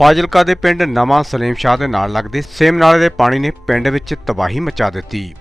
ਫਾਜ਼ਿਲਕਾ ਦੇ ਪਿੰਡ ਨਵਾਂ ਸਲੀਮ ਸ਼ਾਹ ਦੇ ਨਾਲ ਲੱਗਦੇ ਸੇਮ ਨਾਲੇ ਦੇ ਪਾਣੀ ਨੇ ਪਿੰਡ ਵਿੱਚ ਤਬਾਹੀ ਮਚਾ ਦਿੱਤੀ।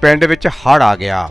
ਪਿੰਡ ਵਿੱਚ ਹੜ੍ਹ ਆ ਗਿਆ।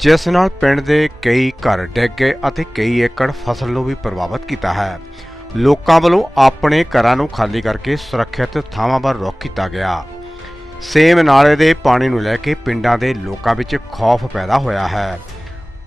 ਜਿਸ ਨਾਲ ਪਿੰਡ ਦੇ ਕਈ ਘਰ ਡਿੱਗ ਗਏ ਅਤੇ ਕਈ ਏਕੜ ਫਸਲ ਨੂੰ ਵੀ ਪ੍ਰਭਾਵਿਤ ਕੀਤਾ ਹੈ। ਲੋਕਾਂ ਵੱਲੋਂ ਆਪਣੇ ਘਰਾਂ ਨੂੰ ਖਾਲੀ ਕਰਕੇ ਸੁਰੱਖਿਅਤ ਥਾਵਾਂ ਵੱਲ ਰੁੱਖ ਕੀਤਾ ਗਿਆ। ਸੇਮ ਨਾਲੇ ਦੇ ਪਾਣੀ ਨੂੰ ਲੈ ਕੇ ਪਿੰਡਾਂ ਦੇ ਲੋਕਾਂ ਵਿੱਚ ਖੌਫ ਪੈਦਾ ਹੋਇਆ ਹੈ।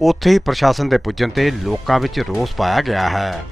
ਉੱਥੇ ਹੀ ਪ੍ਰਸ਼ਾਸਨ ਦੇ ਪੁੱਜਣ ਤੇ ਲੋਕਾਂ ਵਿੱਚ ਰੋਸ ਪਾਇਆ ਗਿਆ ਹੈ।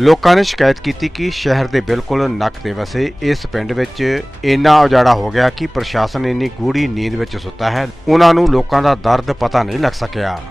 ਲੋਕਾਂ ਨੇ ਸ਼ਿਕਾਇਤ ਕੀਤੀ ਕਿ ਸ਼ਹਿਰ ਦੇ ਬਿਲਕੁਲ ਨੱਕ ਦੇ ਵਸੇ ਇਸ ਪਿੰਡ ਵਿੱਚ ਇੰਨਾ ਉਜਾੜਾ ਹੋ ਗਿਆ ਕਿ ਪ੍ਰਸ਼ਾਸਨ ਇੰਨੀ ਗੂੜੀ ਨੀਂਦ ਵਿੱਚ ਸੁੱਤਾ ਹੈ। ਉਹਨਾਂ ਨੂੰ ਲੋਕਾਂ ਦਾ ਦਰਦ ਪਤਾ ਨਹੀਂ ਲੱਗ ਸਕਿਆ।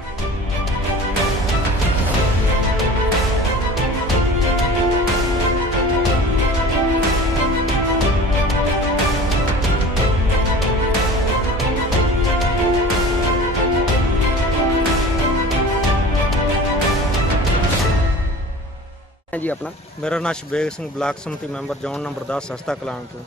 ਆਪਣਾ? ਮੇਰਾ ਨਾਮ ਸ਼ਬੇਗ ਸਿੰਘ ਬਲਾਕ ਸਮਿਤੀ member zone number 10 Sasta Kalan ਤੋਂ।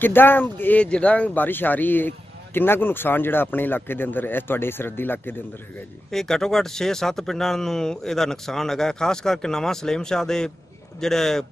ਕਿੱਦਾਂ ਇਹ ਜਿਹੜਾ ਬਾਰਿਸ਼ ਆ ਰਹੀ ਹੈ ਕਿੰਨਾ ਕੁ ਨੁਕਸਾਨ ਜਿਹੜਾ ਆਪਣੇ ਇਲਾਕੇ ਦੇ ਅੰਦਰ ਇਸ ਤੁਹਾਡੇ ਸਰਦੀ ਇਲਾਕੇ ਦੇ ਅੰਦਰ ਹੈਗਾ ਜੀ? ਇਹ ਘੱਟੋ ਘੱਟ 6-7 ਪਿੰਡਾਂ ਨੂੰ ਇਹਦਾ ਨੁਕਸਾਨ ਹੈਗਾ। ਖਾਸ ਕਰਕੇ ਨਵਾਂ ਸਲੇਮ ਸ਼ਾਹ ਦੇ ਜਿਹੜੇ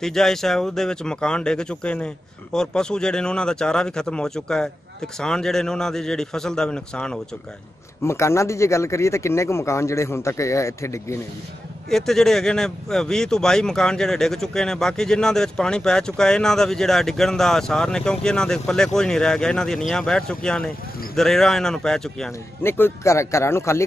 ਤੀਜਾ ਹਿੱਸਾ ਹੈ ਉਹਦੇ ਵਿੱਚ ਮਕਾਨ ਡਿੱਗ ਚੁੱਕੇ ਨੇ। ਔਰ ਪਸ਼ੂ ਜਿਹੜੇ ਨੇ ਉਹਨਾਂ ਦਾ ਚਾਰਾ ਵੀ ਖਤਮ ਹੋ ਚੁੱਕਾ ਹੈ ਤੇ ਕਿਸਾਨ ਜਿਹੜੇ ਨੇ ਉਹਨਾਂ ਦੀ ਜਿਹੜੀ ਫਸਲ ਦਾ ਵੀ ਨੁਕਸਾਨ ਹੋ ਚੁੱਕਾ ਹੈ ਮਕਾਨਾਂ ਦੀ ਜੇ ਗੱਲ ਕਰੀਏ ਤਾਂ ਕਿੰਨੇ ਕੁ ਮਕਾਨ ਜਿਹੜੇ ਹੁਣ ਤੱਕ ਇੱਥੇ ਡਿੱਗੇ ਨੇ ਜੀ? ਇੱਥੇ ਜਿਹੜੇ ਹੈਗੇ ਨੇ ਅ, 20 ਤੋਂ 22 ਮਕਾਨ ਜਿਹੜੇ ਡਿੱਗ ਚੁੱਕੇ ਨੇ ਬਾਕੀ ਜਿਨ੍ਹਾਂ ਦੇ ਵਿੱਚ ਪਾਣੀ ਪੈ ਚੁੱਕਾ ਹੈ ਇਹਨਾਂ ਦਾ ਵੀ ਜਿਹੜਾ ਡਿੱਗਣ ਦਾ ਆਸਾਰ ਨੇ ਕਿਉਂਕਿ ਇਹਨਾਂ ਦੇ ਪੱਲੇ ਕੋਈ ਨਹੀਂ ਰਹਿ ਗਿਆ ਇਹਨਾਂ ਦੀਆਂ ਨੀਆਂ ਬੈਠ ਚੁੱਕੀਆਂ ਨੇ ਦਰੇਰਾ ਇਹਨਾਂ ਨੂੰ ਪੈ ਚੁੱਕੀਆਂ ਨੇ ਨਹੀਂ ਕੋਈ ਘਰ- ਘਰਾਂ ਨੂੰ ਖਾਲੀ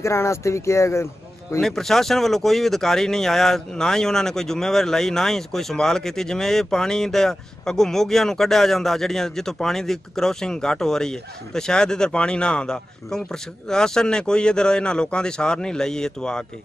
ਕਰਾਉਣ ਵਾਸਤੇ ਵੀ ਕਿਹਾ ਹੈਗਾ? ਕੋਈ ਨਹੀਂ ਪ੍ਰਸ਼ਾਸਨ ਵੱਲੋਂ ਕੋਈ ਵੀ ਅਧਿਕਾਰੀ ਨਹੀਂ ਆਇਆ ਨਾ ਹੀ ਉਹਨਾਂ ਨੇ ਕੋਈ ਜ਼ਿੰਮੇਵਾਰੀ ਲਈ ਨਾ ਹੀ ਕੋਈ ਸੰਭਾਲ ਕੀਤੀ ਜਿਵੇਂ ਇਹ ਪਾਣੀ ਦੇ ਅੱਗੋਂ ਮੋਗੀਆਂ ਨੂੰ ਕੱਢਿਆ ਜਾਂਦਾ ਜਿਹੜੀਆਂ ਜਿੱਥੋਂ ਪਾਣੀ ਦੀ ਕ੍ਰੋਸਿੰਗ ਘੱਟ ਹੋ ਰਹੀ ਹੈ ਤੇ ਸ਼ਾਇਦ ਇਧਰ ਪਾਣੀ ਨਾ ਆਉਂਦਾ ਕਿਉਂਕਿ ਪ੍ਰਸ਼ਾਸਨ ਨੇ ਕੋਈ ਇਧਰ ਇਹਨਾਂ ਲੋਕਾਂ ਦੀ ਸਾਰ ਨਹੀਂ ਲਈ ਇਹ ਤੋਂ ਆ ਕੇ।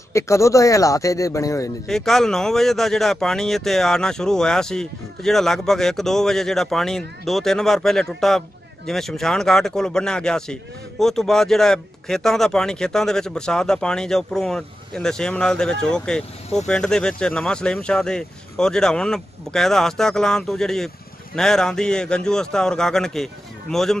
ਇਹ ਕਦੋਂ ਤੋਂ ਇਹ ਹਾਲਾਤ ਇਹਦੇ ਬਣੇ ਹੋਏ ਨੇ ਜੀ? ਇਹ ਕੱਲ 9 ਵਜੇ ਦਾ ਜਿਹੜਾ ਪਾਣੀ ਇੱਥੇ ਆਣਾ ਸ਼ੁਰੂ ਹੋਇਆ ਸੀ ਤੇ ਜਿਹੜਾ ਲਗਭਗ 1-2 ਵਜੇ ਜਿਹੜਾ ਪਾਣੀ ਦੋ ਤਿੰਨ ਵਾਰ ਪਹਿਲੇ ਟੁੱਟਾ ਜਿਵੇਂ ਸ਼ਮਸ਼ਾਨ ਘਾਟ ਕੋਲ ਬੰਨਿਆ ਗਿਆ ਸੀ ਉਸ ਤੋਂ ਬਾਅਦ ਜਿਹੜਾ ਖੇਤਾਂ ਦਾ ਪਾਣੀ ਖੇਤਾਂ ਦੇ ਵਿੱਚ ਬਰਸਾਤ ਦਾ ਪਾਣੀ ਜਾਂ ਉੱਪਰੋਂ ਇਹਦੇ ਸੇਮ ਨਾਲ ਦੇ ਵਿੱਚ ਹੋ ਕੇ ਉਹ ਪਿੰਡ ਦੇ ਵਿੱਚ ਨਵਾਂ ਸਲੀਮ ਸ਼ਾਹ ਦੇ ਔਰ ਜਿਹੜਾ ਹੁਣ ਬਕਾਇਦਾ ਹਸਤਾ ਕਲਾਂ ਤੋਂ ਜਿਹੜੀ ਨਹਿਰ ਆਂਦੀ ਹੈ ਗੰਜੂ ਹਸਤਾ ਔਰ ਗਾਗਣ ਕੇ ਮੌਜਮ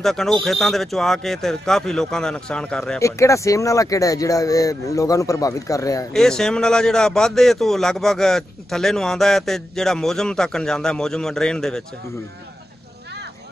ਤੱਕ ਉਹ ਖੇਤਾਂ ਦੇ ਵਿੱਚੋਂ ਆ ਕੇ ਤੇ ਕਾਫੀ ਲੋਕਾਂ ਦਾ ਨੁਕਸਾਨ ਕਰ ਰਿਹਾ ਇਹ ਪਾਣੀ ਕਿਹੜਾ ਸੇਮ ਨਾਲਾ ਕਿਹੜਾ ਹੈ ਜਿਹੜਾ ਇਹ ਲੋਕਾਂ ਨੂੰ ਪ੍ਰਭਾਵਿਤ ਕਰ ਰਿਹਾ ਹੈ? ਇਹ ਸੇਮ ਨਾਲਾ ਜਿਹੜਾ ਵਾਧੇ ਤੋਂ ਲਗਭਗ ਥੱਲੇ ਨੂੰ ਆਂਦਾ ਹੈ ਤੇ ਜਿਹੜਾ ਮੌਜਮ ਤੱਕ ਜਾਂਦਾ ਹੈ ਮੌਜਮ ਡਰੇਨ ਦੇ ਵਿੱਚ।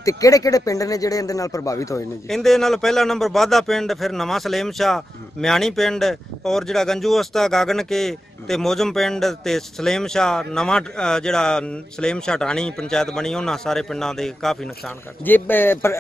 ਤੇ ਕਿਹੜੇ ਕਿਹੜੇ ਪਿੰਡ ਨੇ ਜਿਹੜੇ ਇਹਦੇ ਨਾਲ ਪ੍ਰਭਾਵਿਤ ਹੋਏ ਨੇ ਜੀ? ਇਹਦੇ ਨਾਲ ਪਹਿਲਾ ਨੰਬਰ ਬਾਦਾ ਪਿੰਡ ਫਿਰ ਨਵਾਂ ਸਲੇਮ ਸ਼ਾਹ ਮਿਆਣੀ ਪਿੰਡ ਔਰ ਜਿਹੜਾ ਗੰਜੂ ਅਸਤਾ ਗਾਗਣ ਕੇ ਤੇ ਮੋਜਮ ਪਿੰਡ ਤੇ ਸਲੇਮ ਸ਼ਾਹ ਨਵਾਂ ਜਿਹੜਾ ਸਲੇਮ ਸ਼ਾਹ ਟਾਣੀ ਪੰਚਾਇਤ ਬਣੀ ਉਹਨਾਂ ਸਾਰੇ ਪਿੰਡਾਂ ਦੇ ਕਾਫੀ ਨੁਕਸਾਨ ਕਰ ਜੇ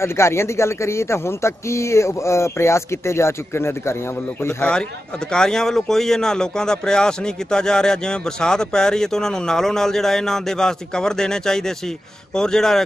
ਅਧਿਕਾਰੀਆਂ ਦੀ ਗੱਲ ਕਰੀਏ ਤਾਂ ਹੁਣ ਤੱਕ ਕੀ ਅਹ, ਪ੍ਰਯਾਸ ਕੀਤੇ ਜਾ ਚੁੱਕੇ ਨੇ ਅਧਿਕਾਰੀਆਂ ਵੱਲੋਂ? ਕੋਈ ਹੈ? ਅਧਿਕਾਰੀ ਅਧਿਕਾਰੀਆਂ ਵੱਲੋਂ ਕੋਈ ਇਹਨਾਂ ਲੋਕਾਂ ਦਾ ਪ੍ਰਯਾਸ ਨਹੀਂ ਕੀਤਾ ਜਾ ਰਿਹਾ। ਜਿਵੇਂ ਬਰਸਾਤ ਪੈ ਰਹੀ ਹੈ ਤਾਂ ਉਹਨਾਂ ਨੂੰ ਨਾਲੋਂ ਨਾਲ ਜਿਹੜਾ ਇਹਨਾਂ ਦੇ ਵਾਸਤੇ ਕਵਰ ਦੇਣੇ ਚਾਹੀਦੇ ਸੀ ਔਰ ਜਿਹੜਾ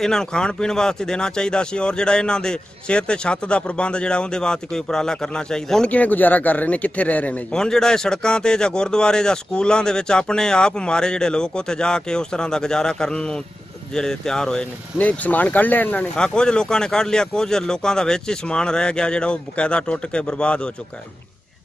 ਇਹਨਾਂ ਨੂੰ ਖਾਣ ਪੀਣ ਵਾਸਤੇ ਦੇਣਾ ਚਾਹੀਦਾ ਸੀ ਔਰ ਜਿਹੜਾ ਇਹਨਾਂ ਦੇ ਸਿਰ ਤੇ ਛੱਤ ਦਾ ਪ੍ਰਬੰਧ ਜਿਹੜਾ ਉਹਦੇ ਵਾਸਤੇ ਕੋਈ ਉਪਰਾਲਾ ਕਰਨਾ ਚਾਹੀਦਾ। ਹੁਣ ਕਿਵੇਂ ਗੁਜ਼ਾਰਾ ਕਰ ਰਹੇ ਨੇ? ਕਿੱਥੇ ਰਹਿ ਰਹੇ ਨੇ ਜੀ? ਹੁਣ ਜਿਹੜਾ ਇਹ ਸੜਕਾਂ ਤੇ ਜਾਂ ਗੁਰਦੁਆਰੇ ਜਾਂ ਸਕੂਲਾਂ ਦੇ ਵਿੱਚ ਆਪਣੇ ਆਪ ਮਾਰੇ ਜਿਹੜੇ ਲੋਕ ਉੱਥੇ ਜਾ ਕੇ ਉਸ ਤਰ੍ਹਾਂ ਦਾ ਗੁਜ਼ਾਰਾ ਕਰਨ ਨੂੰ ਜਿਹੜੇ ਤਿਆਰ ਹੋਏ ਨੇ। ਨਹੀਂ ਸਮਾਨ ਕੱਢ ਲਿਆ ਇਹਨਾਂ ਨੇ? ਹਾਂ ਕੁਝ ਲੋਕਾਂ ਨੇ ਕੱਢ ਲਿਆ ਕੁਝ ਲੋਕਾਂ ਦਾ ਵਿੱਚ ਹੀ ਸਮਾਨ ਰਹਿ ਗਿਆ ਜਿਹੜਾ ਉਹ ਬਕਾਇਦਾ ਟੁੱਟ ਕੇ ਬਰਬਾਦ ਹੋ ਚੁੱਕਾ ਹੈ।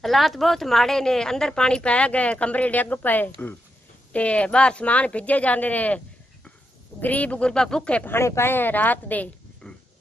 ਹਾਲਾਤ ਬਹੁਤ ਮਾੜੇ ਨੇ ਅੰਦਰ ਪਾਣੀ ਪੈ ਗਏ ਕਮਰੇ ਡਿੱਗ ਪਏ। ਤੇ ਬਾਹਰ ਸਮਾਨ ਭਿੱਜੇ ਜਾਂਦੇ ਨੇ। ਗਰੀਬ ਗੁਰਬਾ ਭੁੱਖੇ ਪਾਣੇ ਪਏ ਆ ਰਾਤ ਦੇ।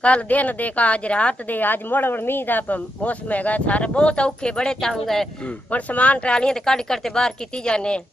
ਕੱਲ ਦਿਨ ਦੇ ਕਾ ਅੱਜ ਰਾਤ ਦੇ ਅੱਜ ਮੁੜ ਹੁਣ ਮੀਂਹ ਦਾ ਪ- ਮੌਸਮ ਹੈਗਾ ਸਾਰਾ ਬਹੁਤ ਔਖੇ ਬੜੇ ਤੰਗ ਹੈ। ਹੁਣ ਸਮਾਨ ਟਰਾਲੀਆਂ ਤੇ ਕੱਢ ਕੱਢ ਤੇ ਬਾਹਰ ਕੀਤੀ ਜਾਂਦੇ ਆ।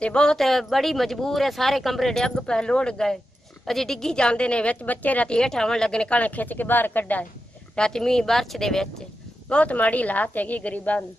ਤੇ ਬਹੁਤ ਬੜੀ ਮਜਬੂਰ ਹੈ ਸਾਰੇ ਕਮਰੇ ਡਿੱਗ ਪਏ ਲੋੜ ਗਏ। ਅਜੇ ਡਿੱਗੀ ਜਾਂਦੇ ਨੇ ਵਿੱਚ ਬੱਚੇ ਰਾਤੀ ਹੇਠ ਆਉਣ ਲੱਗੇ ਨੇ ਕਣ ਖਿੱਚ ਕੇ ਬਾਹਰ ਕੱਢਾ ਹੈ। ਰਾਤੀ ਮੀਂਹ ਬਾਰਿਸ਼ ਦੇ ਵਿੱਚ। ਬਹੁਤ ਮਾੜੀ ਹਾਲਾਤ ਹੈਗੀ ਗਰੀਬਾਂ ਦੀ।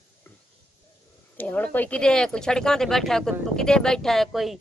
ਤੇ ਹੁਣ ਕੋਈ ਕਿਤੇ ਕੋਈ ਸੜਕਾਂ ਤੇ ਬੈਠਾ ਕੋਈ ਕਿਤੇ ਬੈਠਾ ਹੈ ਕੋਈ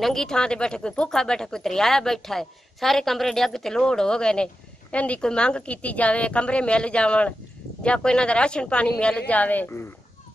ਨੰਗੀ ਥਾਂ ਤੇ ਬੈਠਾ ਕੋਈ ਭੁੱਖਾ ਬੈਠਾ ਕੋਈ ਤਰਿਆਇਆ ਬੈਠਾ ਹੈ। ਸਾਰੇ ਕਮਰੇ ਡਿੱਗ ਤੇ ਲੋੜ ਹੋ ਗਏ ਨੇ। ਇਹਦੀ ਕੋਈ ਮੰਗ ਕੀਤੀ ਜਾਵੇ ਕਮਰੇ ਮਿਲ ਜਾਵਣ ਜਾਂ ਕੋਈ ਇਹਨਾਂ ਦਾ ਰਾਸ਼ਨ ਪਾਣੀ ਮਿਲ ਜਾਵੇ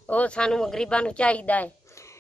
ਉਹ ਸਾਨੂੰ ਗਰੀਬਾਂ ਨੂੰ ਚਾਹੀਦਾ ਹੈ।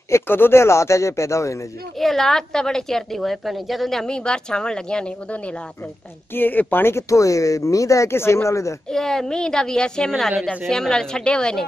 ਇਹ ਕਦੋਂ ਦੇ ਹਾਲਾਤ ਹੈ ਜੇ ਪੈਦਾ ਹੋਏ ਨੇ ਜੀ? ਇਹ ਹਾਲਾਤ ਤਾਂ ਬੜੇ ਚਿਰ ਦੇ ਹੋਏ ਪਏ ਨੇ। ਜਦੋਂ ਦੇ ਮੀਂਹ ਬਾਹਰ ਛਾਵਣ ਲੱਗਿਆ ਨੇ ਉਦੋਂ ਦੇ ਹਾਲਾਤ ਹੋਏ ਪਏ ਕੀ ਇਹ ਇਹ ਪਾਣੀ ਕਿੱਥੋਂ ਹੈ ਮੀਂਹ ਦਾ ਹੈ ਕਿ ਸੇਮ ਨਾਲੇ ਦਾ? ਇਹ ਮੀਂਹ ਦਾ ਵੀ ਹੈ ਸੇਮ ਨਾਲੇ ਦਾ ਵੀ, ਸੇਮ ਨਾਲ ਛੱਡੇ ਹੋਏ ਨੇ।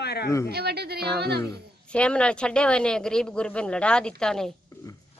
ਸੇਮ ਨਾਲ ਛੱਡੇ ਹੋਏ ਨੇ। ਗਰੀਬ ਗੁਰਬੇ ਨੂੰ ਲੜਾ ਦਿੱਤਾ ਨੇ।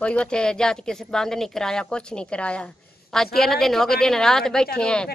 ਕੋਈ ਉੱਥੇ ਜਾਤ ਕਿਸੇ ਬੰਦ ਨਹੀਂ ਕਰਾਇਆ ਕੁਛ ਨਹੀਂ ਕਰਾਇਆ। ਅੱਜ ਤਿੰਨ ਦਿਨ ਹੋ ਗਏ ਦਿਨ ਰਾਤ ਬੈਠੇ ਆ।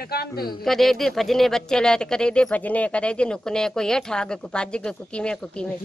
ਕਦੇ ਇਹਦੇ ਭਜਨੇ ਬੱਚੇ ਲੈ ਤੇ ਕਦੇ ਇਹਦੇ ਭਜਨੇ ਕਦੇ ਇਹਦੇ ਨੁਕਨੇ ਕੋਈ ਹੇਠ ਆ ਗਏ ਕੋਈ ਭੱਜ ਗਏ ਕੋਈ ਕਿਵੇਂ ਕੋਈ ਕਿਵੇਂ।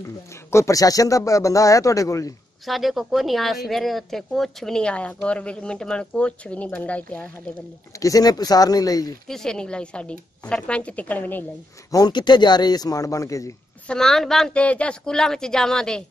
ਕੋਈ ਪ੍ਰਸ਼ਾਸਨ ਦਾ ਬ- ਬੰਦਾ ਆਇਆ ਤੁਹਾਡੇ ਕੋਲ ਜੀ? ਸਾਡੇ ਕੋ ਕੋਈ ਨਹੀਂ ਆਇਆ ਸਵੇਰੇ ਉੱਥੇ ਕੁਛ ਵੀ ਨਹੀਂ ਆਇਆ ਗੌਰਮੈਂਟ ਮਨ ਕੁਛ ਵੀ ਨਹੀਂ ਬੰਦਾ ਇੱਥੇ ਆਇਆ ਸਾਡੇ ਵੱਲੇ। ਕਿਸੇ ਨੇ ਸਾਰ ਨਹੀਂ ਲਈ ਜੀ? ਕਿਸੇ ਨਹੀਂ ਲਈ ਸਾਡੀ ਸਰਪੰਚ ਤਿੱਕਣ ਵੀ ਨਹੀਂ ਲਈ। ਹੁਣ ਕਿੱਥੇ ਜਾ ਰਹੇ ਜੀ ਸਮਾਨ ਬਣ ਕੇ ਜੀ? ਸਮਾਨ ਬੰਨ ਤੇ ਜਾਂ ਸਕੂਲਾਂ ਵਿੱਚ ਜਾਵਾਂ ਦੇ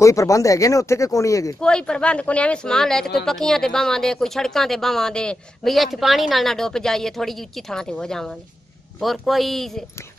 ਕੋਈ ਪ੍ਰਬੰਧ ਹੈਗੇ ਨੇ ਉੱਥੇ ਕਿ ਨਹੀਂ ਹੈਗੇ? ਕੋਈ ਪ੍ਰਬੰਧ ਕੋਈ ਐਵੇਂ ਸਮਾਨ ਲੈ ਤੇ ਕੋਈ ਪੱਕੀਆਂ ਤੇ ਬਾਵਾਂ ਦੇ ਕੋਈ ਸੜਕਾਂ ਤੇ ਬਾਵਾਂ ਦੇ ਵੀ ਇੱਥੇ ਪਾਣੀ ਨਾਲ ਨਾ ਡੁੱਬ ਜਾਈਏ ਥੋੜੀ ਜਿਹੀ ਉੱਚੀ ਥਾਂ ਤੇ ਹੋ ਜਾਵਾਂਗੇ। ਹੋਰ ਕੋਈ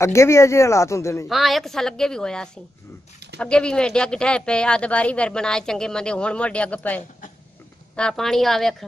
ਅੱਗੇ ਵੀ ਇਹ ਜਿਹੇ ਹਾਲਾਤ ਹੁੰਦੇ ਨੇ? ਹਾਂ ਇੱਕ ਸਾਲ ਅੱਗੇ ਵੀ ਹੋਇਆ ਸੀ। ਅੱਗੇ ਵੀ ਮੈਂ ਡਿੱਗ ਢਹਿ ਪਏ ਆ ਦੁਬਾਰੀ ਵਾਰ ਬਣਾਏ ਚੰਗੇ ਮੰਦੇ ਹੁਣ ਮੁੜ ਡਿੱਗ ਪਏ। ਆ ਪਾਣੀ ਆ ਵੇਖ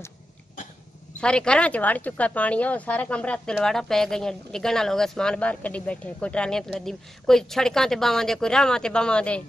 ਸਾਰੇ ਘਰਾਂ ਚ ਵੜ ਚੁੱਕਾ ਪਾਣੀ ਉਹ ਸਾਰਾ ਕਮਰਾ ਤੇ ਲਵਾੜਾ ਪੈ ਗਈਆਂ ਡਿੱਗਣ ਨਾਲ ਹੋ ਗਿਆ ਸਮਾਨ ਬਾਹਰ ਕੱਢੀ ਬੈਠੇ ਕੋਈ ਟਰਾਲੀਆਂ ਤੇ ਲੱਦੀ ਕੋਈ ਸੜਕਾਂ ਤੇ ਬਾਵਾਂ ਦੇ ਕੋਈ ਰਾਵਾਂ ਤੇ ਬਾਵਾਂ ਦੇ।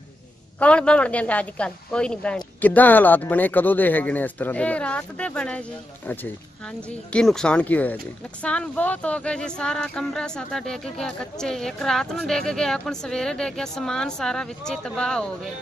ਕੌਣ ਬਾਵਣ ਦਿੰਦਾ ਅੱਜ ਕੱਲ ਕੋਈ ਨਹੀਂ ਬੈਣ ਕਿੱਦਾਂ ਹਾਲਾਤ ਬਣੇ? ਕਦੋਂ ਦੇ ਹੈਗੇ ਨੇ ਇਸ ਤਰ੍ਹਾਂ ਦੇ ਇਹ? ਰਾਤ ਦੇ ਬਣੇ ਜੀ। ਅੱਛਾ ਜੀ। ਹਾਂਜੀ। ਕੀ ਨੁਕਸਾਨ ਕੀ ਹੋਇਆ ਜੀ? ਨੁਕਸਾਨ ਬਹੁਤ ਹੋ ਗਿਆ ਜੀ। ਸਾਰਾ ਕਮਰਾ ਸਾਡਾ ਡਿੱਗ ਗਿਆ ਕੱਚੇ ਇੱਕ ਰਾਤ ਨੂੰ ਡਿੱਗ ਗਿਆ ਹੁਣ ਸਵੇਰੇ ਡਿੱਗ ਗਿਆ। ਸਮਾਨ ਸਾਰਾ ਵਿੱਚ ਹੀ ਤਬਾਹ ਹੋ ਗਿਆ।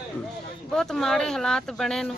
ਬਹੁਤ ਮਾੜੇ ਹਾਲਾਤ ਬਣੇ ਨੂੰ।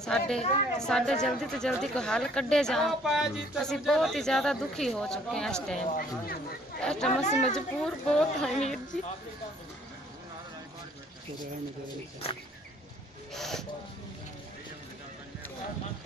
ਸਾਡੇ ਸਾਡੇ ਜਲਦੀ ਤੋਂ ਜਲਦੀ ਕੋਈ ਹੱਲ ਕੱਢੇ ਜਾਣ। ਅਸੀਂ ਬਹੁਤ ਹੀ ਜ਼ਿਆਦਾ ਦੁਖੀ ਹੋ ਚੁੱਕੇ ਹਾਂ ਇਸ ਟਾਈਮ ਇਸ ਟਾਈਮ ਅਸੀਂ ਮਜਬੂਰ ਬਹੁਤ ਹਾਂ ਵੀਰ ਜੀ।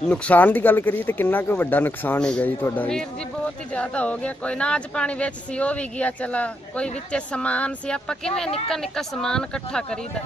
ਨੁਕਸਾਨ ਦੀ ਗੱਲ ਕਰੀਏ ਤੇ ਕਿੰਨਾ ਕੁ ਵੱਡਾ ਨੁਕਸਾਨ ਹੈਗਾ ਜੀ ਤੁਹਾਡਾ ਜੀ? ਵੀਰ ਜੀ ਬਹੁਤ ਹੀ ਜ਼ਿਆਦਾ ਹੋ ਗਿਆ। ਕੋਈ ਨਾਜ ਪਾਣੀ ਵਿੱਚ ਸੀ ਉਹ ਵੀ ਗਿਆ ਚਲਾ। ਕੋਈ ਵਿੱਚੇ ਸਮਾਨ ਸੀ ਆਪਾਂ ਕਿਵੇਂ ਨਿੱਕਾ ਨਿੱਕਾ ਸਮਾਨ ਇਕੱਠਾ ਕਰੀਦਾ।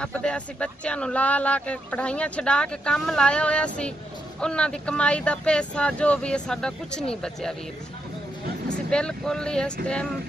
ਆਪਦੇ ਅਸੀਂ ਬੱਚਿਆਂ ਨੂੰ ਲਾ ਲਾ ਕੇ ਪੜਾਈਆਂ ਛਡਾ ਕੇ ਕੰਮ ਲਾਇਆ ਹੋਇਆ ਸੀ। ਉਹਨਾਂ ਦੀ ਕਮਾਈ ਦਾ ਪੈਸਾ ਜੋ ਵੀ ਹੈ ਸਾਡਾ ਕੁਝ ਨਹੀਂ ਬਚਿਆ ਵੀਰ ਜੀ। ਅਸੀਂ ਬਿਲਕੁਲ ਇਸ ਟਾਈਮ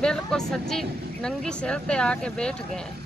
ਬਿਲਕੁਲ ਸੱਜੀ ਨੰਗੀ ਸਿਰ ਤੇ ਆ ਕੇ ਬੈਠ ਗਏ ਹਾਂ।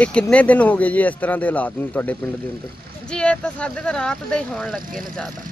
ਇਹ ਕਿੰਨੇ ਦਿਨ ਹੋ ਗਏ ਜੀ ਇਸ ਤਰ੍ਹਾਂ ਦੇ ਹਾਲਾਤ ਨੇ ਤੁਹਾਡੇ ਪਿੰਡ ਦੇ ਅੰਦਰ? ਜੀ ਇਹ ਤਾਂ ਸਾਡੇ ਤਾਂ ਰਾਤ ਦੇ ਹੀ ਹੋਣ ਲੱਗੇ ਨੇ ਜ਼ਿਆਦਾ।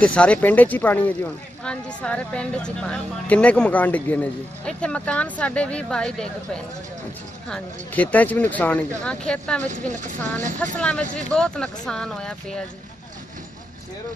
ਤੇ ਸਾਰੇ ਪਿੰਡ 'ਚ ਹੀ ਪਾਣੀ ਹੈ ਜੀ ਹੁਣ? ਹਾਂਜੀ ਸਾਰੇ ਪਿੰਡ 'ਚ ਹੀ ਪਾਣੀ ਕਿੰਨੇ ਕੁ ਮਕਾਨ ਡਿੱਗੇ ਨੇ ਜੀ? ਇੱਥੇ ਮਕਾਨ ਸਾਡੇ ਵੀ ਬਾਈ ਡਿੱਗ ਪਏ ਨੇ। ਹਾਂਜੀ। ਖੇਤਾਂ 'ਚ ਵੀ ਨੁਕਸਾਨ ਹੈ ਜੀ? ਹਾਂ ਖੇਤਾਂ ਵਿੱਚ ਵੀ ਨੁਕਸਾਨ ਹੈ। ਫਸਲਾਂ ਵਿੱਚ ਵੀ ਬਹੁਤ ਨੁਕਸਾਨ ਹੋਇਆ ਪਿਆ ਜੀ।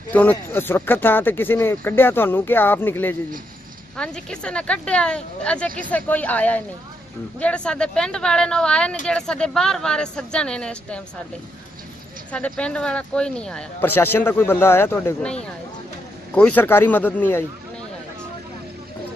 ਤੇ ਹੁਣ ਸੁਰੱਖਿਅਤ ਥਾਂ ਤੇ ਕਿਸੇ ਨੇ ਕੱਢਿਆ ਤੁਹਾਨੂੰ ਕਿ ਆਪ ਨਿਕਲੇ ਜੀ ਜੀ? ਹਾਂਜੀ ਕਿਸੇ ਨੇ ਕੱਢਿਆ ਹੈ। ਅਜੇ ਕਿਸੇ ਕੋਈ ਆਇਆ ਹੀ ਨਹੀਂ। ਜਿਹੜੇ ਸਾਡੇ ਪਿੰਡ ਵਾਲੇ ਨੇ ਆਏ ਨੇ ਜਿਹੜੇ ਸਾਡੇ ਬਾਹਰ ਵਾਲੇ ਸੱਜਣ ਨੇ ਇਸ ਟਾਈਮ ਸਾਡੇ। ਸਾਡੇ ਪਿੰਡ ਵਾਲਾ ਕੋਈ ਨਹੀਂ ਆਇਆ। ਪ੍ਰਸ਼ਾਸਨ ਦਾ ਕੋਈ ਬੰਦਾ ਆਇਆ ਤੁਹਾਡੇ ਕੋਲ? ਨਹੀਂ ਆਇਆ ਜੀ। ਕੋਈ ਸਰਕਾਰੀ ਮਦਦ ਨਹੀਂ ਆਈ? ਨਹੀਂ ਆਇਆ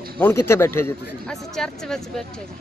ਜੀ। ਹੁਣ ਕਿੱਥੇ ਬੈਠੇ ਜੀ ਤੁਸੀਂ? ਅਸੀਂ ਚਰਚ ਵਿੱਚ ਬੈਠੇ ਜੀ।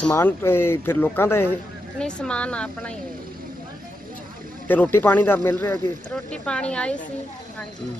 ਸਮਾਨ ਇਹ ਫਿਰ ਲੋਕਾਂ ਦਾ ਇਹ? ਨਹੀਂ ਸਮਾਨ ਆਪਣਾ ਹੀ ਹੈ ਜੀ। ਤੇ ਰੋਟੀ ਪਾਣੀ ਦਾ ਮਿਲ ਰਿਹਾ ਕਿ? ਰੋਟੀ ਪਾਣੀ ਆਈ ਸੀ ਹਾਂਜੀ।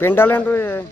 ਪਿੰਡ ਵਾਲਿਆਂ ਤੋਂ ਇਹ ਹੈ?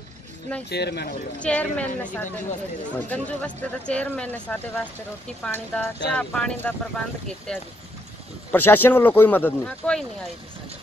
ਨਹੀਂ ਚੇਅਰਮੈਨ ਚੇਅਰਮੈਨ ਨੇ ਸਾਡੇ ਵਾਸਤੇ ਗੰਜੂ ਵਾਸਤੇ ਤਾਂ ਚੇਅਰਮੈਨ ਨੇ ਸਾਡੇ ਵਾਸਤੇ ਰੋਟੀ ਪਾਣੀ ਦਾ ਚਾਹ ਪਾਣੀ ਦਾ ਪ੍ਰਬੰਧ ਕੀਤਾ ਜੀ। ਪ੍ਰਸ਼ਾਸਨ ਵੱਲੋਂ ਕੋਈ ਮਦਦ ਨਹੀਂ? ਹਾਂ ਕੋਈ ਨਹੀਂ ਆਈ ਜੀ ਸਾਡੇ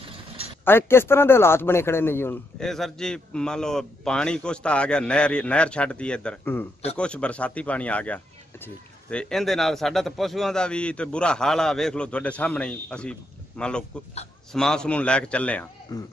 ਇਹ ਕਿਸ ਤਰ੍ਹਾਂ ਦੇ ਹਾਲਾਤ ਬਣੇ ਖੜੇ ਨੇ ਜੀ ਹੁਣ? ਇਹ ਸਰ ਜੀ ਮੰਨ ਲਓ ਪਾਣੀ ਕੁਛ ਤਾਂ ਆ ਗਿਆ ਨਹਿਰ ਨਹਿਰ ਛੱਡਤੀ ਇੱਧਰ। ਹੂੰ। ਤੇ ਕੁਛ ਬਰਸਾਤੀ ਪਾਣੀ ਆ ਗਿਆ। ਠੀਕ। ਤੇ ਇਹਦੇ ਨਾਲ ਸਾਡਾ ਤਾਂ ਪਸ਼ੂਆਂ ਦਾ ਵੀ ਤੇ ਬੁਰਾ ਹਾਲ ਆ। ਵੇਖ ਲਓ ਤੁਹਾਡੇ ਸਾਹਮਣੇ ਹੀ ਅਸੀਂ ਮੰਨ ਲਓ ਕੁ- ਸਮਾਨ ਸਮੂਨ ਲੈ ਕੇ ਚੱਲੇ ਆ ਹੂੰ।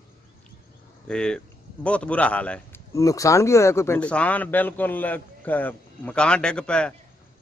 ਤੇ ਬਹੁਤ ਬੁਰਾ ਹਾਲ ਹੈ। ਨੁਕਸਾਨ ਵੀ ਹੋਇਆ ਕੋਈ ਪਿੰਡ? ਨੁਕਸਾਨ ਬਿਲਕੁਲ ਕ- ਮਕਾਨ ਡਿੱਗ ਪਿਆ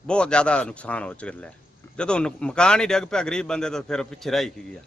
ਬਹੁਤ ਜ਼ਿਆਦਾ ਨੁਕਸਾਨ ਹੋ ਚੁੱਕਿਆ ਹੈ। ਜਦੋਂ ਮਕਾਨ ਹੀ ਡਿੱਗ ਪਿਆ ਗਰੀਬ ਬੰਦੇ ਤਾਂ ਫਿਰ ਪਿੱਛੇ ਰਹਿ ਕੀ ਗਿਆ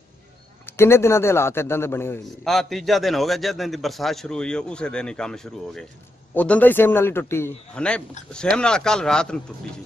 ਕਿੰਨੇ ਦਿਨਾਂ ਦੇ ਹਾਲਾਤ ਇਦਾਂ ਦੇ ਬਣੇ ਹੋਏ ਨੇ ਜੀ ਆ ਤੀਜਾ ਦਿਨ ਹੋ ਗਿਆ ਜਿਸ ਦਿਨ ਦੀ ਬਰਸਾਤ ਸ਼ੁਰੂ ਹੋਈ ਹੈ ਉਸੇ ਦਿਨ ਹੀ ਕੰਮ ਸ਼ੁਰੂ ਹੋ ਗਏ ਉਦੋਂ ਦਾ ਹੀ ਸੇਮ ਨਾਲੀ ਟੁੱਟੀ ਜੀ ਹਨੇ ਸੇਮ ਨਾਲ ਕੱਲ ਰਾਤ ਨੂੰ ਟੁੱਟੀ ਸੀ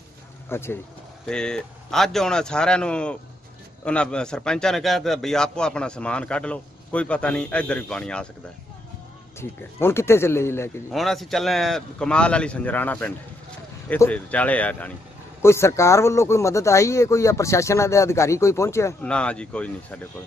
ਅੱਛਾ ਜੀ ਤੇ ਅੱਜ ਹੁਣ ਸਾਰਿਆਂ ਨੂੰ ਉਹਨਾਂ ਬ- ਸਰਪੰਚਾਂ ਨੇ ਕਹਿ ਦਿੱਤਾ ਵੀ ਆਪੋ ਆਪਣਾ ਸਮਾਨ ਕੱਢ ਲਓ ਕੋਈ ਪਤਾ ਨਹੀਂ ਇੱਧਰ ਵੀ ਪਾਣੀ ਆ ਸਕਦਾ ਹੈ। ਠੀਕ ਹੈ। ਹੁਣ ਕਿੱਥੇ ਚੱਲੇ ਜੀ ਲੈ ਕੇ ਜੀ? ਹੁਣ ਅਸੀਂ ਚੱਲੇ ਕਮਾਲ ਵਾਲੀ ਸੰਜਰਾਣਾ ਪਿੰਡ। ਇੱਥੇ ਵਿਚਾਲੇ ਆ ਢਾਣੀ ਕੋਈ ਸਰਕਾਰ ਵੱਲੋਂ ਕੋਈ ਮਦਦ ਆਈ ਹੈ? ਕੋਈ ਜਾਂ ਪ੍ਰਸ਼ਾਸਨ ਦੇ ਅਧਿਕਾਰੀ ਕੋਈ ਪਹੁੰਚਿਆ? ਨਾ ਜੀ ਕੋਈ ਨਹੀਂ ਸਾਡੇ ਕੋਲ।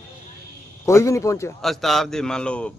ਕੋਈ ਵੀ ਨਹੀਂ ਪਹੁੰਚਿਆ? ਅਸੀਂ ਤਾਂ ਆਪਦੇ ਮੰਨ ਲਓ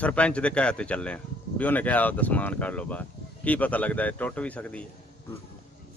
ਸਰਪੰਚ ਦੇ ਕਹਿ ਤੇ ਚੱਲੇ ਆ ਵੀ ਉਹਨੇ ਕਿਹਾ ਉਹਦਾ ਸਮਾਨ ਕੱਢ ਲਓ ਬਾਹਰ। ਕੀ ਪਤਾ ਲੱਗਦਾ ਹੈ ਟੁੱਟ ਵੀ ਸਕਦੀ ਹੈ।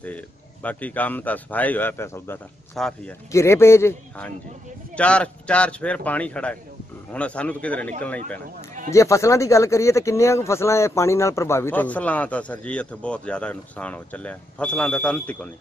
ਤੇ ਬਾਕੀ ਕੰਮ ਤਾਂ ਸਫ਼ਾਈ ਹੋਇਆ ਪਿਆ ਸੌਦਾ ਤਾਂ ਸਾਫ਼ ਹੀ ਹੈ। ਘਿਰੇ ਪਏ ਜੇ? ਹਾਂਜੀ। ਚਾਰ ਚਾਰ ਚਫੇਰ ਪਾਣੀ ਖੜਾ ਹੈ। ਹੁਣ ਸਾਨੂੰ ਤਾਂ ਕਿਧਰੇ ਨਿਕਲਣਾ ਹੀ ਪੈਣਾ। ਜੇ ਫਸਲਾਂ ਦੀ ਗੱਲ ਕਰੀਏ ਤਾਂ ਕਿੰਨੀਆਂ ਕੁ ਫਸਲਾਂ ਇਹ ਪਾਣੀ ਨਾਲ ਪ੍ਰਭਾਵਿਤ ਹੋਈਆਂ? ਫਸਲਾਂ ਤਾਂ ਸਰ ਜੀ ਇੱਥੇ ਬਹੁਤ ਜ਼ਿਆਦਾ ਨੁਕਸਾਨ ਹੋ ਚੱਲਿਆ। ਫਸਲਾਂ ਦਾ ਤਾਂ ਅੰਤ ਹੀ ਕੋਈ ਨਹੀਂ।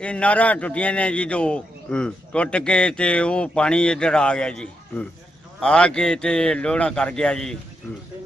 ਇਹ ਨਾਰਾਂ ਟੁੱਟੀਆਂ ਨੇ ਜੀ ਦੋ। ਹੂੰ। ਟੁੱਟ ਕੇ ਤੇ ਉਹ ਪਾਣੀ ਇੱਧਰ ਆ ਗਿਆ ਜੀ। ਹੂੰ। ਆ ਕੇ ਤੇ ਲੋਹਣਾ ਕਰ ਗਿਆ ਜੀ।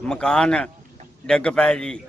ਮਕਾਨ ਡਿੱਗ ਪਿਆ ਜੀ।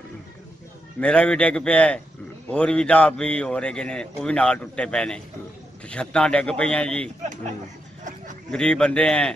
ਮੇਰਾ ਵੀ ਡਿੱਗ ਪਿਆ ਹੈ। ਹੋਰ ਵੀ ਦਾ ਵੀ ਹੋ ਰਹੇ ਨੇ ਉਹ ਵੀ ਨਾਲ ਟੁੱਟੇ ਪਏ ਨੇ। ਤੇ ਛੱਤਾਂ ਡਿੱਗ ਪਈਆਂ ਜੀ। ਗਰੀਬ ਬੰਦੇ ਐ।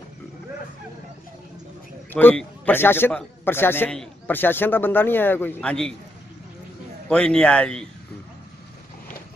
ਕੋਈ ਪ੍ਰਸ਼ਾਸਨ ਪ੍ਰਸ਼ਾਸਨ। ਪ੍ਰਸ਼ਾਸਨ ਦਾ ਬੰਦਾ ਨਹੀਂ ਆਇਆ ਕੋਈ? ਹਾਂਜੀ। ਕੋਈ ਨਹੀਂ ਆਇਆ ਜੀ।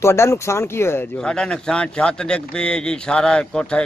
ਤੁਹਾਡਾ ਨੁਕਸਾਨ ਕੀ ਹੋਇਆ ਜੀ? ਸਾਡਾ ਨੁਕਸਾਨ ਛੱਤ ਡਿੱਗ ਪਈ ਹੈ ਜੀ ਸਾਰਾ ਕੋਠਾ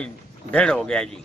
ਢੇੜ ਹੋ ਗਿਆ ਜੀ।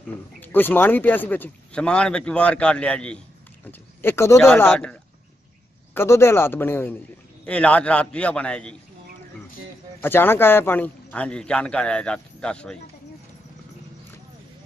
ਕੋਈ ਸਮਾਨ ਵੀ ਪਿਆ ਸੀ ਵਿੱਚ? ਸਮਾਨ ਵਿੱਚ ਬਾਹਰ ਕੱਢ ਲਿਆ ਜੀ। ਇਹ ਕਦੋਂ ਦੇ ਹਾਲਾਤ। ਕਦੋਂ ਦੇ ਹਾਲਾਤ ਬਣੇ ਹੋਏ ਨੇ ਜੀ? ਇਹ ਰਾਤ ਰਾਤ ਦੀ ਬਣਾਇਆ ਜੀ। ਅਚਾਨਕ ਆਇਆ ਪਾਣੀ? ਹਾਂਜੀ ਅਚਾਨਕ ਆਇਆ ਰਾਤ 10 ਵਜੇ।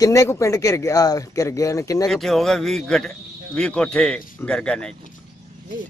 ਕਿੰਨੇ ਕੁ ਪਿੰਡ ਘਿਰ ਗਿਆ ਘਿਰ ਗਏ ਨੇ? ਕਿੰਨੇ ਕੁ ਇੱਥੇ ਹੋ ਗਏ 20 ਗਟ 20 ਕੋਠੇ ਗਰ ਗਏ ਨੇ ਜੀ।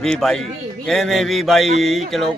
ਵੀ ਬਾਈ ਕਿਵੇਂ ਵੀ ਬਾਈ ਚਲੋ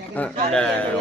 ਲੈ,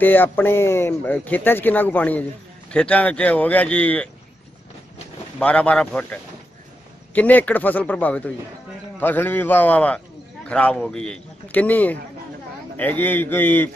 ਤੇ ਆਪਣੇ ਅਹ, ਖੇਤਾਂ 'ਚ ਕਿੰਨਾ ਕੁ ਪਾਣੀ ਹੈ ਜੀ? ਖੇਤਾਂ ਵਿੱਚ ਹੋ ਗਿਆ ਜੀ 12 12 ਫੁੱਟ। ਕਿੰਨੇ ਏਕੜ ਫਸਲ ਪ੍ਰਭਾਵਿਤ ਹੋਈ ਹੈ? ਫਸਲ ਵੀ ਵਾਹ ਵਾਹ ਵਾਹ ਖਰਾਬ ਹੋ ਗਈ ਹੈ ਜੀ। ਕਿੰਨੀ ਹੈ? ਹੈਗੀ ਹੈ ਜੀ ਕੋਈ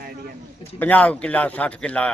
50 ਕਿੱਲਾ 60 ਕਿੱਲਾ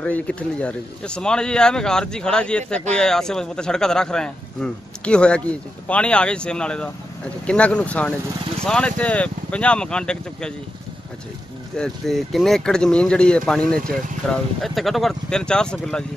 ਰਹੇ ਜੀ ਕਿੱਥੇ ਲੈ ਜਾ ਰਹੇ ਜੀ? ਇਹ ਸਮਾਨ ਜੀ ਐਵੇਂ ਘਰ ਜੀ ਖੜਾ ਜੀ ਇੱਥੇ ਕੋਈ ਆਸੇ ਪਾਸੇ ਸੜਕਾਂ ਤੇ ਰੱਖ ਰਹੇ ਆ ਹੂੰ ਕੀ ਹੋਇਆ ਕੀ ਹੈ ਜੀ? ਪਾਣੀ ਆ ਗਿਆ ਜੀ ਸੇਮ ਨਾਲੇ ਦਾ। ਅੱਛਾ ਕਿੰਨਾ ਕੁ ਨੁਕਸਾਨ ਹੈ ਜੀ? ਨੁਕਸਾਨ ਇੱਥੇ 50 ਮਕਾਨ ਡਿੱਗ ਚੁੱਕਿਆ ਜੀ। ਅੱਛਾ ਜੀ ਤੇ- ਤੇ ਕਿੰਨੇ ਏਕੜ ਜ਼ਮੀਨ ਜਿਹੜੀ ਹੈ ਪਾਣੀ ਨੇ ਚ ਖਰਾਬ? ਹੋਈ ਇੱਥੇ ਘੱਟੋ ਘੱਟ 3-400 ਕਿੱਲਾ ਜੀ।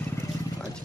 ਅੱਛਾ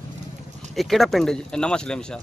ਇਹ ਕਿਹੜਾ ਪਿੰਡ ਹੈ ਜੀ? ਇਹ ਨਵਾਂ ਸਲੇਮ ਸ਼ਾਹ।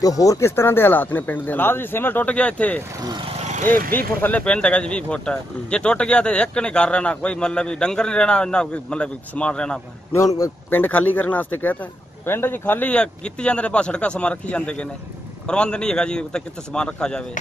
ਤੇ ਹੋਰ ਕਿਸ ਤਰ੍ਹਾਂ ਦੇ ਹਾਲਾਤ ਨੇ ਪਿੰਡ ਦੇ ਹਾਲਾਤ ਅੰਦਰ? ਜੀ ਸੇਮਲ ਟੁੱਟ ਗਿਆ ਇੱਥੇ। ਇਹ 20 ਫੁੱਟ ਥੱਲੇ ਪਿੰਡ ਹੈਗਾ ਜੀ 20 ਫੁੱਟ। ਹੈ। ਜੇ ਟੁੱਟ ਗਿਆ ਤੇ ਇੱਕ ਨਹੀਂ ਘਰ ਰਹਿਣਾ ਕੋਈ ਮਤਲਬ ਵੀ ਡੰਗਰ ਨਹੀਂ ਰਹਿਣਾ ਨਾ ਕੋਈ ਮਤਲਬ ਸਮਾਨ ਰਹਿਣਾ। ਨਹੀਂ ਹੁਣ ਪਿੰਡ ਖਾਲੀ ਕਰਨ ਵਾਸਤੇ ਕਹਿਤਾ ਪਿੰਡ ਜੀ ਖਾਲੀ ਆ ਕੀਤੀ ਜਾਂਦੇ ਨੇ ਬਸ ਸੜਕਾਂ ਸਮਾਨ ਰੱਖੀ ਜਾਂਦੇ ਕਿ ਨੇ। ਪ੍ਰਬੰਧ ਨਹੀਂ ਹੈਗਾ ਜੀ ਉੱਤੇ ਕਿੱਥੇ ਸਮਾਨ ਰੱਖਾ ਜਾਵੇ।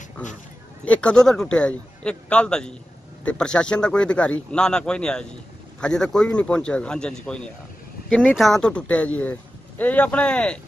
ਇਹ ਕਦੋਂ ਦਾ ਟੁੱਟਿਆ ਜੀ? ਇਹ ਕੱਲ ਦਾ ਜੀ। ਤੇ ਪ੍ਰਸ਼ਾਸਨ ਦਾ ਕੋਈ ਅਧਿਕਾਰੀ? ਨਾ ਨਾ ਕੋਈ ਨਹੀਂ ਆਇਆ ਜੀ। ਹਜੇ ਤੱਕ ਕੋਈ ਵੀ ਨਹੀਂ ਪਹੁੰਚਿਆ ਹੈਗਾ। ਹਾਂਜੀ ਹਾਂਜੀ ਕੋਈ ਨਹੀਂ ਆਇਆ। ਕਿੰਨੀ ਥਾਂ ਤੋਂ ਟੁੱਟਿਆ ਜੀ ਇਹ? ਇਹ ਆਪਣੇ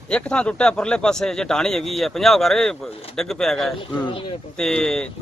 ਇੱਕ ਥਾਂ ਟੁੱਟਿਆ ਪਰਲੇ ਪਾਸੇ ਜੇ ਢਾਣੀ ਹੈਗੀ ਹੈ 50 ਘਰ ਇਹ ਡਿੱਗ ਪਿਆ ਹੈਗਾ। ਤੇ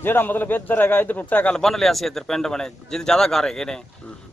ਜਿਹੜਾ ਮਤਲਬ ਇੱਧਰ ਹੈਗਾ ਇੱਧਰ ਟੁੱਟਿਆ ਗੱਲ ਬੰਨ ਲਿਆ ਸੀ ਇੱਧਰ ਪਿੰਡ ਬਣੇ ਜਿਹਦੇ ਜ਼ਿਆਦਾ ਘਰ ਹੈਗੇ ਨੇ।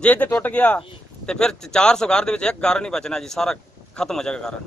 ਜੇ ਇੱਧਰ ਟੁੱਟ ਗਿਆ ਤੇ ਫਿਰ 400 ਘਰ ਦੇ ਵਿੱਚ ਇੱਕ ਘਰ ਨਹੀਂ ਬਚਣਾ ਜੀ ਸਾਰਾ ਖਤਮ ਹੋ ਜਾਏਗਾ ਘਰ।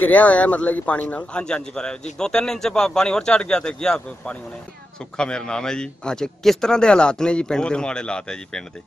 ਘਿਰਿਆ ਹੋਇਆ ਹੈ ਮਤਲਬ ਕਿ ਪਾਣੀ ਨਾਲ? ਹਾਂਜੀ ਹਾਂਜੀ ਪਰ ਜੀ 2-3 ਇੰਚ ਪਾਣੀ ਹੋਰ ਚੜ ਗਿਆ ਤੇ ਗਿਆ ਪਾਣੀ ਹੁਣੇ। ਸੁੱਖਾ ਮੇਰਾ ਨਾਮ ਹੈ ਜੀ। ਅੱਛਾ ਕਿਸ ਤਰ੍ਹਾਂ ਦੇ ਹਾਲਾਤ ਨੇ ਜੀ ਪਿੰਡ ਬਹੁਤ ਦੇ? ਮਾੜੇ ਹਾਲਾਤ ਹੈ ਜੀ ਪਿੰਡ ਦੇ।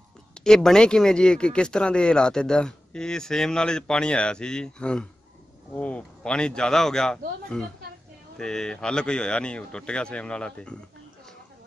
ਇਹ ਬਣੇ ਕਿਵੇਂ ਜੀ? ਕਿ ਕਿਸ ਤਰ੍ਹਾਂ ਦੇ ਹਾਲਾਤ ਇਦਾਂ? ਇਹ ਸੇਮ ਨਾਲੇ 'ਚ ਪਾਣੀ ਆਇਆ ਸੀ ਜੀ। ਹਾਂ। ਉਹ ਪਾਣੀ ਜ਼ਿਆਦਾ ਹੋ ਗਿਆ। ਤੇ ਹੱਲ ਕੋਈ ਹੋਇਆ ਨਹੀਂ ਉਹ ਟੁੱਟ ਗਿਆ ਸੇਮ ਨਾਲਾ ਤੇ।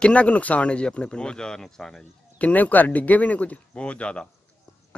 ਕਿੰਨਾ ਕੁ ਨੁਕਸਾਨ ਹੈ ਜੀ ਆਪਣੇ ਬਹੁਤ ਪਿੰਡ ਜ਼ਿਆਦਾ ਨੁਕਸਾਨ ਹੈ ਜੀ। ਕਿੰਨੇ ਕੁ ਘਰ ਡਿੱਗੇ ਵੀ ਨੇ ਕੁਝ? ਬਹੁਤ ਜ਼ਿਆਦਾ।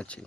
ਅੱਛਾ ਜੀ।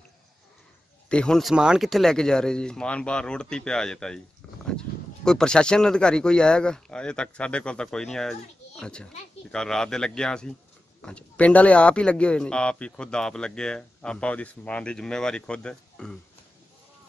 ਤੇ ਹੁਣ ਸਮਾਨ ਕਿੱਥੇ ਲੈ ਕੇ ਜਾ ਰਹੇ ਜੀ? ਸਮਾਨ ਬਾਹਰ ਰੋਡ ਤੇ ਹੀ ਪਿਆ ਜੇ ਤਾਂ ਜੀ। ਅੱਛਾ। ਕੋਈ ਪ੍ਰਸ਼ਾਸਨ ਅਧਿਕਾਰੀ ਕੋਈ ਆਇਆਗਾ ਅਜੇ ਤੱਕ ਸਾਡੇ ਕੋਲ ਤਾਂ ਕੋਈ ਨਹੀਂ ਆਇਆ ਜੀ। ਅੱਛਾ। ਕੱਲ ਰਾਤ ਦੇ ਲੱਗਿਆ ਸੀ ਅੱਛਾ। ਪਿੰਡ ਵਾਲੇ ਆਪ ਹੀ ਲੱਗੇ ਹੋਏ ਨੇ? ਆਪ ਹੀ ਖੁਦ ਆਪ ਲੱਗੇ ਆ। ਆਪਾਂ ਉਹਦੀ ਸਮਾਨ ਦੀ ਜ਼ਿੰਮੇਵਾਰੀ ਖੁਦ ਹੂੰ।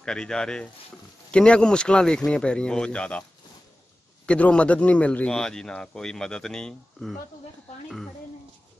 ਕਰੀ ਜਾ ਰਹੇ। ਕਿੰਨੀਆਂ ਕੁ ਮੁਸ਼ਕਲਾਂ ਵੇਖਣੀਆਂ ਪੈ ਰਹੀਆਂ ਨੇ ਬਹੁਤ? ਜ਼ਿਆਦਾ। ਕਿਧਰੋਂ ਮਦਦ ਨਹੀਂ ਮਿਲ ਰਹੀ ਹਾਂ ਜੀ ਨਾ ਕੋਈ ਮਦਦ ਨਹੀਂ। ਹੂੰ।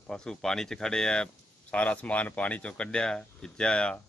ਪਸ਼ੂ ਪਾਣੀ 'ਚ ਖੜੇ ਆ ਸਾਰਾ ਸਮਾਨ ਪਾਣੀ 'ਚੋਂ ਕੱਢਿਆ ਖਿੱਚਿਆ ਆ।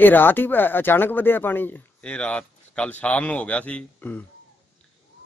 ਇਹ ਰਾਤ ਹੀ ਅਚਾਨਕ ਵਧਿਆ ਪਾਣੀ ਇਹ ਰਾਤ ਕੱਲ ਸ਼ਾਮ ਨੂੰ ਹੋ ਗਿਆ ਸੀ।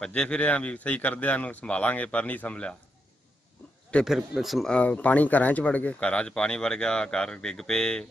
ਭੱਜੇ ਫਿਰੇ ਆ ਵੀ ਸਹੀ ਕਰਦੇ ਆ ਨੂੰ ਸੰਭਾਲਾਂਗੇ ਪਰ ਨਹੀਂ ਸੰਭਲਿਆ। ਤੇ ਫਿਰ ਪਾਣੀ ਘਰਾਂ 'ਚ ਵੜ ਗਏ? ਘਰਾਂ 'ਚ ਪਾਣੀ ਵੜ ਗਿਆ ਘਰ ਡਿੱਗ ਪਏ।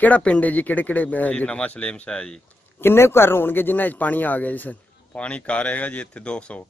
ਕਿਹੜਾ ਪਿੰਡ ਹੈ ਜੀ? ਕਿਹੜੇ ਕਿਹੜੇ ਨਵਾਂ ਸਲੇਮ ਸ਼ਾਹ ਜੀ। ਕਿੰਨੇ ਕੁ ਘਰ ਹੋਣਗੇ ਜਿਨ੍ਹਾਂ 'ਚ ਪਾਣੀ ਆ ਗਿਆ ਜੀ ਸਰ? ਪਾਣੀ ਘਰ ਹੈਗਾ ਜੀ ਇੱਥੇ 200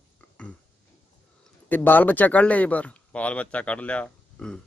ਤੇ ਬਾਲ ਬੱਚਾ ਕੱਢ ਲਿਆ ਜੀ ਬਾਹਰ? ਬਾਲ ਬੱਚਾ ਕੱਢ ਲਿਆ। ਹੂੰ।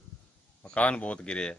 ਮਕਾਨ ਬਹੁਤ ਗਿਰੇ ਆ।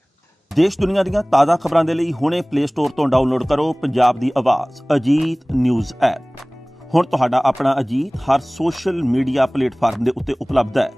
ਦੇਸ਼ ਦੁਨੀਆ ਦੀਆਂ ਤਾਜ਼ਾ ਖਬਰਾਂ ਦੇ ਲਈ ਹੁਣੇ ਪਲੇ ਸਟੋਰ ਤੋਂ ਡਾਊਨਲੋਡ ਕਰੋ ਪੰਜਾਬ ਦੀ ਆਵਾਜ਼ ਅਜੀਤ ਨਿਊਜ਼ ਐਪ। ਹੁਣ ਤੁਹਾਡਾ ਆਪਣਾ ਅਜੀਤ ਹਰ ਸੋਸ਼ਲ ਮੀਡੀਆ ਪਲੇਟਫਾਰਮ ਦੇ ਉੱਤੇ ਉਪਲਬਧ ਹੈ।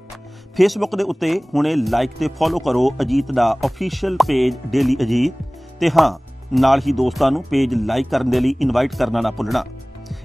ਫੇਸਬੁੱਕ ਦੇ ਉੱਤੇ ਹੁਣੇ ਲਾਈਕ ਤੇ ਫੋਲੋ ਕਰੋ ਅਜੀਤ ਦਾ ਅਫੀਸ਼ੀਅਲ ਪੇਜ ਡੇਲੀ ਅਜੀਤ ਤੇ ਹਾਂ ਨਾਲ ਹੀ ਦੋਸਤਾਂ ਨੂੰ ਪੇਜ ਲਾਈਕ ਕਰਨ ਦੇ ਲਈ ਇਨਵਾਈਟ ਕਰਨਾ ਨਾ ਭੁੱਲਣਾ।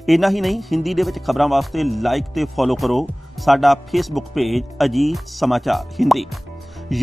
ਇੰਨਾ ਹੀ ਨਹੀਂ, ਹਿੰਦੀ ਦੇ ਵਿੱਚ ਖਬਰਾਂ ਵਾਸਤੇ ਲਾਈਕ ਤੇ ਫੋਲੋ ਕਰੋ। ਸਾਡਾ ਫੇਸਬੁੱਕ ਪੇਜ ਅਜੀਤ ਸਮਾਚਾਰ ਹਿੰਦੀ।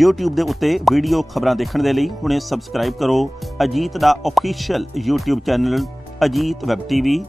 YouTube ਦੇ ਉੱਤੇ ਵੀਡੀਓ ਖਬਰਾਂ ਦੇਖਣ ਦੇ ਲਈ ਹੁਣੇ ਸਬਸਕ੍ਰਾਈਬ ਕਰੋ। ਅਜੀਤ ਦਾ official YouTube channel Ajit web TV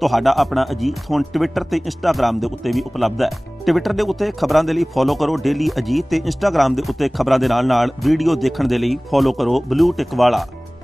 ਤੁਹਾਡਾ ਆਪਣਾ ਅਜੀਤ ਹੁਣ ਟਵਿੱਟਰ ਤੇ ਇੰਸਟਾਗ੍ਰam ਦੇ ਉੱਤੇ ਵੀ ਉਪਲਬਧ ਹੈ। ਟਵਿੱਟਰ ਦੇ ਉੱਤੇ ਖਬਰਾਂ ਦੇ ਲਈ ਫੋਲੋ ਕਰੋ ਡੇਲੀ ਅਜੀਤ ਤੇ ਇੰਸਟਾਗ੍ਰam ਦੇ ਉੱਤੇ ਖਬਰਾਂ ਦੇ ਨਾਲ ਨਾਲ ਵੀਡੀਓ ਦੇਖਣ ਦੇ ਲਈ ਫੋਲੋ ਕਰੋ ਬਲੂ ਟਿਕ ਵਾਲਾ।